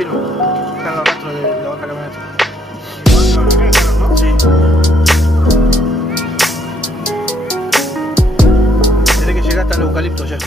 filmo. Están los rastros de la otra camioneta. Sí. Tiene que llegar hasta el eucalipto ya.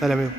Dale, amigo.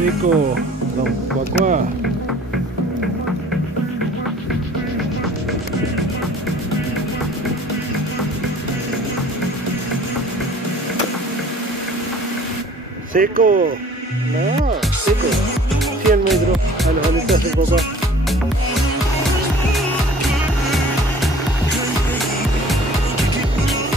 Seco, Don. Seco, no, seco. 100 metros a los aletas de papá.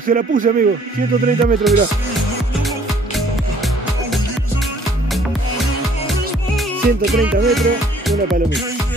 Se la puse amigo. 130 metros, mirá. 130 metros, una palomita.